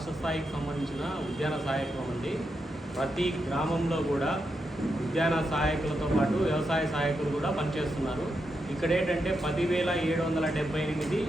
రాష్ట్ర స్థాయికి సంబంధించిన ఉద్యాన సహాయకం ఉంది ప్రతి గ్రామంలో కూడా ఉద్యాన సహాయకులతో పాటు వ్యవసాయ సహాయకులు కూడా పనిచేస్తున్నారు. ఇక్కడ ఏంటంటే పదివేల ఏడు వందల డెబ్బై ఎనిమిది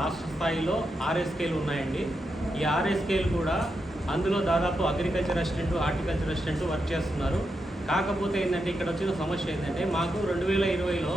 రాష్ట్ర స్థాయిలో ఆర్ఎస్కేలు ఉన్నాయండి. ఈ ఆర్ఎస్కేలు కూడా అందులో దాదాపు agriculture assistant horticulture assistant work చేస్తున్నారు. కాకపోతే ఏంటంటే ఇక్కడ వచ్చిన సమస్య ఏంటంటే మాకు రెండు వేల ఇరవైలో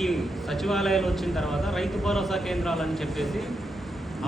ఈ సచివాలయాలు వచ్చిన తర్వాత రైతు భరోసా కేంద్రాలు అని చెప్పేసి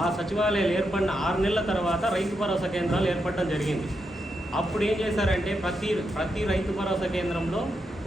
ఆ సచివాలయాలు ఏర్పడిన ఆరు నెలల తర్వాత రైతు భరోసా కేంద్రాలు ఏర్పడడం జరిగింది. అప్పుడు ఏం చేశారంటే ప్రతి ప్రతి రైతు భరోసా కేంద్రంలో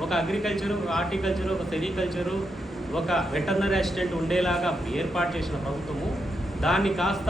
ఒక అగ్రికల్చరు ఒక హార్టికల్చరు ఒక సెరికల్చరు ఒక వెటర్నరీ అసిస్టెంట్ ఉండేలాగా ఏర్పాటు చేసిన ప్రభుత్వము. దాన్ని కాస్త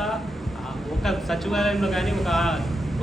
ఒక సచివాలయంలో కానీ ఒక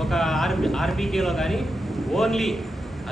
ఒక ఆర్బి ఆర్బీకేలో కానీ ఓన్లీ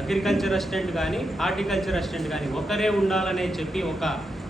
అగ్రికల్చర్ అసిస్టెంట్ కానీ హార్టికల్చర్ అసిస్టెంట్ కానీ ఒకరే ఉండాలనే చెప్పి ఒక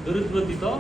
దురుద్బుద్ధితో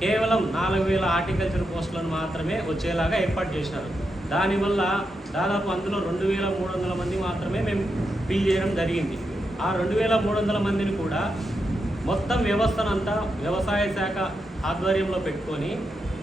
కేవలం నాలుగు వేల హార్టికల్చర్ పోస్టులను మాత్రమే వచ్చేలాగా ఏర్పాటు చేసినారు దానివల్ల దాదాపు అందులో రెండు వేల మూడు వందల మంది మాత్రమే మేము ఫిల్ చేయడం జరిగింది. ఆ రెండు వేల మూడు వందల మందిని కూడా మొత్తం వ్యవస్థనంతా వ్యవసాయ శాఖ ఆధ్వర్యంలో పెట్టుకొని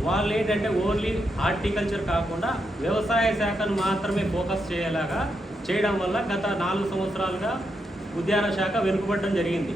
వాళ్ళు ఏంటంటే ఓన్లీ హార్టికల్చర్ కాకుండా వ్యవసాయ శాఖను మాత్రమే ఫోకస్ చేయలాగా చేయడం వల్ల గత నాలుగు సంవత్సరాలుగా ఉద్యాన శాఖ వెనుకబడడం జరిగింది.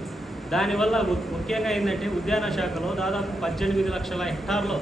దానివల్ల ము- ముఖ్యంగా ఏంటంటే ఉద్యాన శాఖలో దాదాపు పద్దెనిమిది లక్షల హెక్టార్లో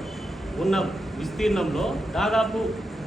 ఉన్న విస్తీర్ణంలో దాదాపు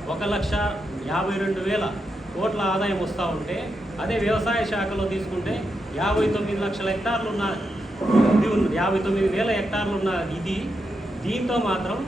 ఒక లక్ష యాభై రెండు వేల కోట్ల ఆదాయం వస్తూ ఉంటే అదే వ్యవసాయ శాఖలో తీసుకుంటే యాభై తొమ్మిది లక్షల హెక్టార్లు ఉన్న ఇది యాభై తొమ్మిది వేల హెక్టార్లు ఉన్న ఇది దీంతో మాత్రం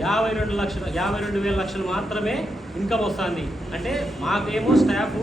యాభై రెండు లక్షల యాభై రెండు వేల లక్షలు మాత్రమే ఇన్కమ్ వస్తుంది. అంటే మాకేమో స్టాఫ్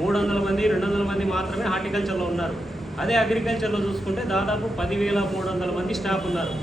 మూడు వందల మంది రెండు వందల మంది మాత్రమే హార్టికల్చర్లో ఉన్నారు. అదే అగ్రికల్చర్లో చూసుకుంటే దాదాపు పదివేల మూడు వందల మంది స్టాఫ్ ఉన్నారు.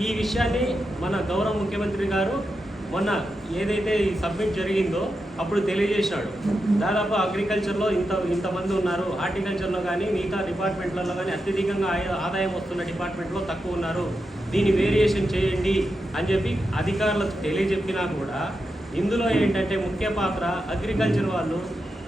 ఈ విషయాన్ని మన గౌరవ ముఖ్యమంత్రి గారు మొన్న ఏదైతే ఈ సబ్మిట్ జరిగిందో అప్పుడు తెలియజేశాడు. దాదాపు అగ్రికల్చర్లో ఇంత ఇంతమంది ఉన్నారు. హార్టికల్చర్లో కానీ మిగతా డిపార్ట్మెంట్లలో కానీ అత్యధికంగా ఆయ- ఆదాయం వస్తున్న డిపార్ట్మెంట్లో తక్కువ ఉన్నారు. దీన్ని వేరియేషన్ చేయండి అని చెప్పి అధికారులకు తెలియజెప్పినా కూడా ఇందులో ఏంటంటే ముఖ్య పాత్ర అగ్రికల్చర్ వాళ్ళు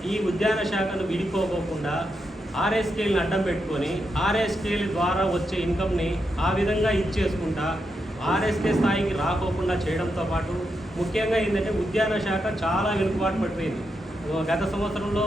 ఈ ఉద్యాన శాఖను విడిపోకోకుండా ఆర్ఎస్కేల్ని అడ్డం పెట్టుకొని ఆర్ఎస్కేల్ ద్వారా వచ్చే ఇన్కమ్ని ఆ విధంగా ఇచ్చేసుకుంటా ఆర్ఎస్కే స్థాయికి రాకోకుండా చేయడంతో పాటు ముఖ్యంగా ఏంటంటే ఉద్యాన శాఖ చాలా వెనుకబాటు పడిపోయింది. గత సంవత్సరంలో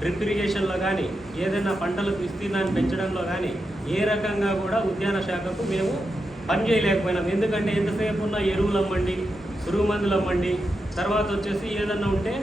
డ్రిప్ ఇరిగేషన్లో కానీ ఏదైనా పంటలకు విస్తీర్ణాన్ని పెంచడంలో కానీ ఏ రకంగా కూడా ఉద్యాన శాఖకు మేము పని చేయలేకపోయినాం. ఎందుకంటే ఎంతసేపు ఉన్న ఎరువులు అమ్మండి పురుగు మందులు అమ్మండి తర్వాత వచ్చేసి ఏదన్నా ఉంటే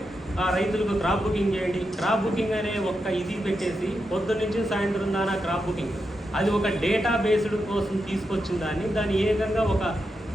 ఆ రైతులకు క్రాప్ బుకింగ్ చేయండి. క్రాప్ బుకింగ్ అనే ఒక్క ఇది పెట్టేసి పొద్దున్న నుంచి సాయంత్రం దానా క్రాప్ బుకింగ్. అది ఒక డేటా బేస్డ్ కోసం తీసుకొచ్చిన దాన్ని దాన్ని ఏకంగా ఒక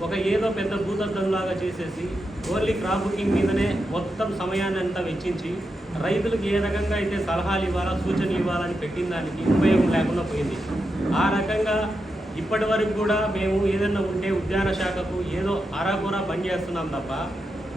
ఒక ఏదో పెద్ద భూతద్దంలాగా చేసేసి ఓన్లీ క్రాప్ బుకింగ్ మీదనే మొత్తం సమయాన్ని అంతా వెచ్చించి రైతులకు ఏ రకంగా అయితే సలహాలు ఇవ్వాలా సూచనలు ఇవ్వాలని పెట్టిన దానికి ఉపయోగం లేకుండా పోయింది. ఆ రకంగా ఇప్పటి వరకు కూడా మేము ఏదన్నా ఉంటే ఉద్యాన శాఖకు ఏదో అరాకొరా పని చేస్తున్నాం తప్ప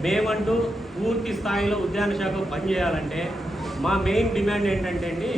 మేమంటూ పూర్తి స్థాయిలో ఉద్యాన శాఖకు పనిచేయాలంటే మా మెయిన్ డిమాండ్ ఏంటంటే అండి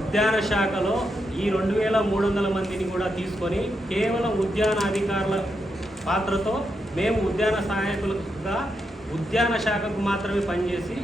ఉద్యాన శాఖలో ఈ రెండు వేల మూడు వందల మందిని కూడా తీసుకొని కేవలం ఉద్యాన అధికారుల పాత్రతో మేము ఉద్యాన సహాయకులుగా ఉద్యాన శాఖకు మాత్రమే పనిచేసి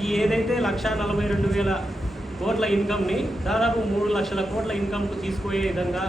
ఈ ఏదైతే లక్ష నలభై రెండు వేల కోట్ల ఇన్కమ్ని దాదాపు మూడు లక్షల కోట్ల ఇన్కమ్కు తీసుకుపోయే విధంగా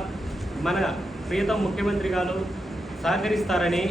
మన ప్రీతం ముఖ్యమంత్రి గారు సహకరిస్తారని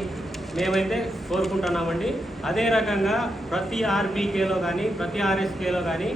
మేమైతే కోరుకుంటున్నామండి. అదే రకంగా ప్రతి ఆర్బీకేలో కానీ ప్రతి ఆర్ఎస్కేలో కానీ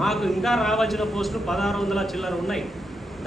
మాకు ఇంకా రావాల్సిన పోస్టులు పదహారు వందల చిల్లర ఉన్నాయి.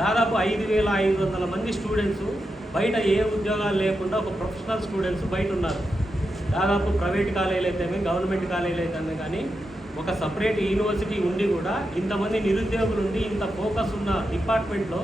దాదాపు ఐదు వేల ఐదు వందల మంది స్టూడెంట్స్ బయట ఏ ఉద్యోగాలు లేకుండా ఒక ప్రొఫెషనల్ స్టూడెంట్స్ బయట ఉన్నారు. దాదాపు ప్రైవేట్ కాలేజీలు అయితేనే గవర్నమెంట్ కాలేజీలు అయితేనే కానీ ఒక సపరేట్ యూనివర్సిటీ ఉండి కూడా ఇంతమంది నిరుద్యోగులు ఉండి ఇంత ఫోకస్ ఉన్న డిపార్ట్మెంట్లో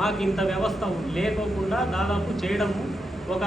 మాకు ఇంత వ్యవస్థ లేకోకుండా దాదాపు చేయడము ఒక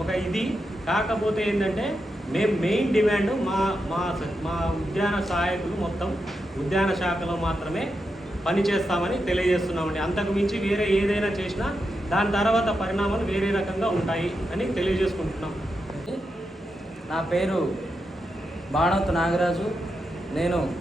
ఒక ఇది. కాకపోతే ఏంటంటే మేము మెయిన్ డిమాండ్ మా మా స- మా ఉద్యాన సహాయకులు మొత్తం ఉద్యాన శాఖలో మాత్రమే పనిచేస్తామని తెలియజేస్తున్నామండి. అంతకు మించి వేరే ఏదైనా చేసినా దాని తర్వాత పరిణామాలు వేరే రకంగా ఉంటాయి అని తెలియజేసుకుంటున్నాం. నా పేరు బాణోత్ నాగరాజు. నేను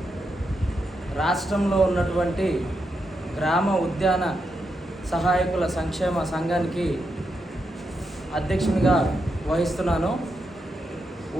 రాష్ట్రంలో ఉన్నటువంటి గ్రామ ఉద్యాన సహాయకుల సంక్షేమ సంఘానికి అధ్యక్షునిగా వహిస్తున్నాను.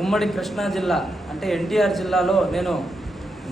ఉమ్మడి కృష్ణా జిల్లా అంటే ఎన్టీఆర్ జిల్లాలో నేను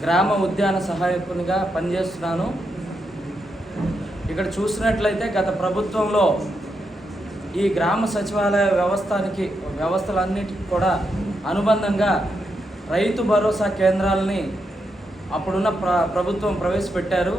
గ్రామ ఉద్యాన సహాయకునిగా పనిచేస్తున్నాను. ఇక్కడ చూసినట్లయితే గత ప్రభుత్వంలో ఈ గ్రామ సచివాలయ వ్యవస్థానికి వ్యవస్థలన్నిటికి కూడా అనుబంధంగా రైతు భరోసా కేంద్రాలని అప్పుడున్న ప్ర ప్రభుత్వం ప్రవేశపెట్టారు.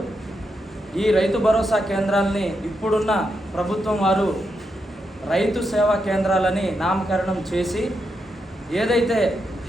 ఈ రైతు భరోసా కేంద్రాలని ఇప్పుడున్న ప్రభుత్వం వారు రైతు సేవా కేంద్రాలని నామకరణం చేసి ఏదైతే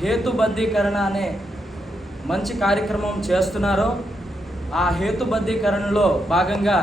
హేతుబద్ధీకరణ అనే మంచి కార్యక్రమం చేస్తున్నారో ఆ హేతుబద్ధీకరణలో భాగంగా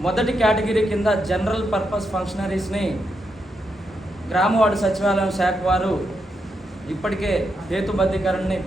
మొదటి కేటగిరీ కింద జనరల్ పర్పస్ ఫంక్షనరీస్ని గ్రామవాడు సచివాలయం శాఖ వారు ఇప్పటికే హేతుబద్ధీకరణని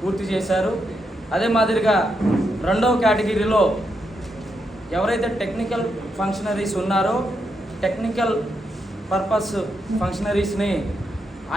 పూర్తి చేశారు. అదే మాదిరిగా రెండవ కేటగిరీలో ఎవరైతే టెక్నికల్ ఫంక్షనరీస్ ఉన్నారో టెక్నికల్ పర్పస్ ఫంక్షనరీస్ని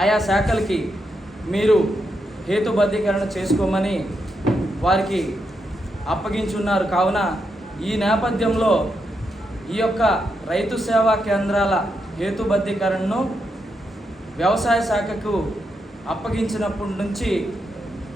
ఆయా శాఖలకి మీరు హేతుబద్ధీకరణ చేసుకోమని వారికి అప్పగించున్నారు. కావున ఈ నేపథ్యంలో ఈ యొక్క రైతు సేవా కేంద్రాల హేతుబద్ధీకరణను వ్యవసాయ శాఖకు అప్పగించినప్పటి నుంచి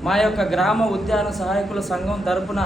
మా యొక్క గ్రామ ఉద్యాన సహాయకుల సంఘం తరపున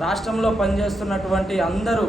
రాష్ట్రంలో పనిచేస్తున్నటువంటి అందరూ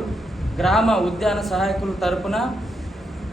గ్రామ ఉద్యాన సహాయకుల తరపున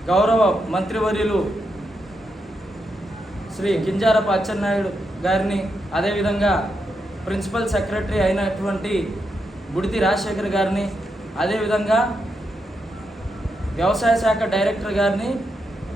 గౌరవ మంత్రివర్యులు శ్రీ గింజారపు అచ్చెన్నాయుడు గారిని అదేవిధంగా ప్రిన్సిపల్ సెక్రటరీ అయినటువంటి బుడితి రాజశేఖర్ గారిని అదేవిధంగా వ్యవసాయ శాఖ డైరెక్టర్ గారిని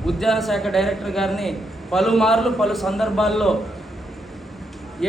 ఉద్యాన శాఖ డైరెక్టర్ గారిని పలుమార్లు పలు సందర్భాల్లో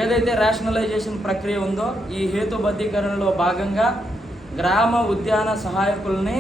ఏదైతే రేషనలైజేషన్ ప్రక్రియ ఉందో ఈ హేతుబద్ధీకరణలో భాగంగా గ్రామ ఉద్యాన సహాయకుల్ని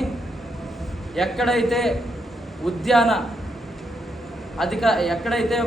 ఎక్కడైతే ఉద్యాన అధిక ఎక్కడైతే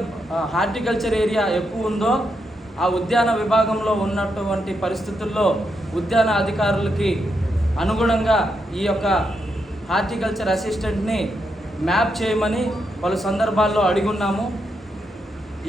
హార్టికల్చర్ ఏరియా ఎక్కువ ఉందో ఆ ఉద్యాన విభాగంలో ఉన్నటువంటి పరిస్థితుల్లో ఉద్యాన అధికారులకి అనుగుణంగా ఈ యొక్క హార్టికల్చర్ అసిస్టెంట్ని మ్యాప్ చేయమని పలు సందర్భాల్లో అడిగున్నాము.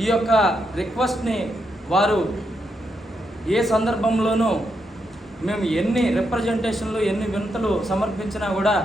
ఈ యొక్క రిక్వెస్ట్ని వారు ఏ సందర్భంలోనూ మేము ఎన్ని రిప్రజెంటేషన్లు ఎన్ని వినతులు సమర్పించినా కూడా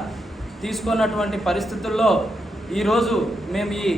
తీసుకున్నటువంటి పరిస్థితుల్లో ఈరోజు మేము ఈ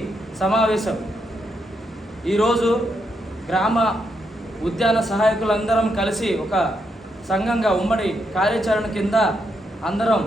సమావేశం. ఈరోజు గ్రామ ఉద్యాన సహాయకులందరం కలిసి ఒక సంఘంగా ఉమ్మడి కార్యాచరణ కింద అందరం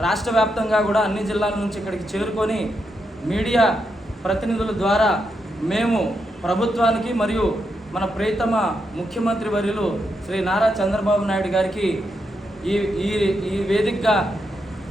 రాష్ట్ర వ్యాప్తంగా కూడా అన్ని జిల్లాల నుంచి ఇక్కడికి చేరుకొని మీడియా ప్రతినిధుల ద్వారా మేము ప్రభుత్వానికి మరియు మన ప్రియతమ ముఖ్యమంత్రి వర్యులు శ్రీ నారా చంద్రబాబు నాయుడు గారికి ఈ ఈ ఈ వేదికగా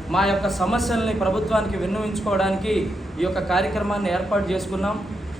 మా యొక్క సమస్యల్ని ప్రభుత్వానికి విన్నవించుకోవడానికి ఈ యొక్క కార్యక్రమాన్ని ఏర్పాటు చేసుకున్నాం.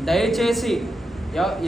దయచేసి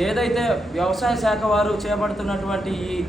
ఏదైతే వ్యవసాయ శాఖ వారు చేపడుతున్నటువంటి ఈ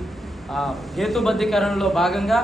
హేతుబద్ధీకరణలో భాగంగా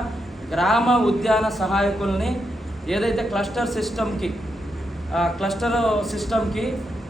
గ్రామ ఉద్యాన సహాయకుల్ని ఏదైతే క్లస్టర్ సిస్టమ్కి క్లస్టర్ సిస్టమ్కి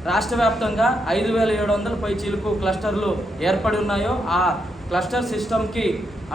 రాష్ట్ర వ్యాప్తంగా ఐదు వేల ఏడు వందల పై చిలుకు క్లస్టర్లు ఏర్పడి ఉన్నాయో ఆ క్లస్టర్ సిస్టమ్కి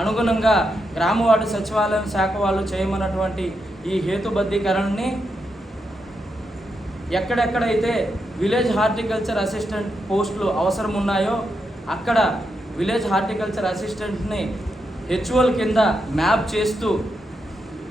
అనుగుణంగా గ్రామవాడు సచివాలయం శాఖ వాళ్ళు చేయమన్నటువంటి ఈ హేతుబద్ధీకరణని ఎక్కడెక్కడైతే విలేజ్ హార్టికల్చర్ అసిస్టెంట్ పోస్టులు అవసరం ఉన్నాయో అక్కడ విలేజ్ హార్టికల్చర్ అసిస్టెంట్ని హెచ్ఓల్ కింద మ్యాప్ చేస్తూ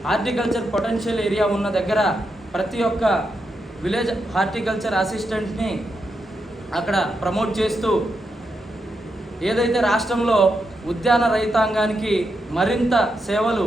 హార్టికల్చర్ పొటెన్షియల్ ఏరియా ఉన్న దగ్గర ప్రతి ఒక్క విలేజ్ హార్టికల్చర్ అసిస్టెంట్ని అక్కడ ప్రమోట్ చేస్తూ ఏదైతే రాష్ట్రంలో ఉద్యాన రైతాంగానికి మరింత సేవలు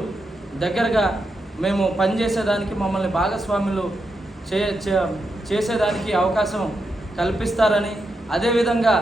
దగ్గరగా మేము పనిచేసేదానికి మమ్మల్ని భాగస్వాములు చే చే- చేసేదానికి అవకాశం కల్పిస్తారని అదేవిధంగా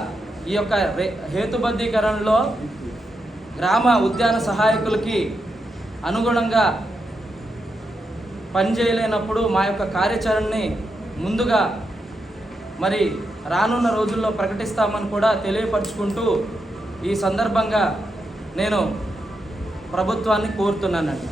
ఈ యొక్క రే- హేతుబద్ధీకరణలో గ్రామ ఉద్యాన సహాయకులకి అనుగుణంగా పనిచేయలేనప్పుడు మా యొక్క కార్యాచరణని ముందుగా మరి రానున్న రోజుల్లో ప్రకటిస్తామని కూడా తెలియపరుచుకుంటూ ఈ సందర్భంగా నేను ప్రభుత్వాన్ని కోరుతున్నానండి.